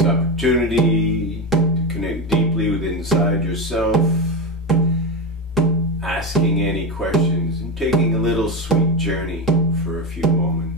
opportunity to connect deeply with inside yourself, asking any questions, and taking a little sweet journey for a few moments.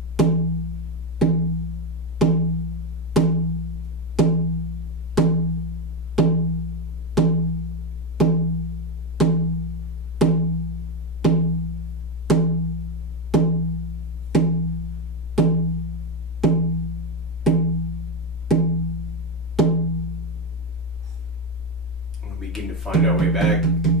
Begin to find our way back.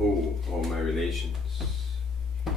Oh, all my relations. I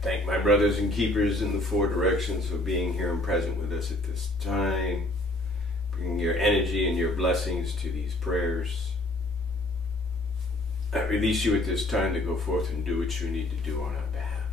thank my brothers and keepers in the four directions for being here and present with us at this time, bringing your energy and your blessings to these prayers. I release you at this time to go forth and do what you need to do on our behalf.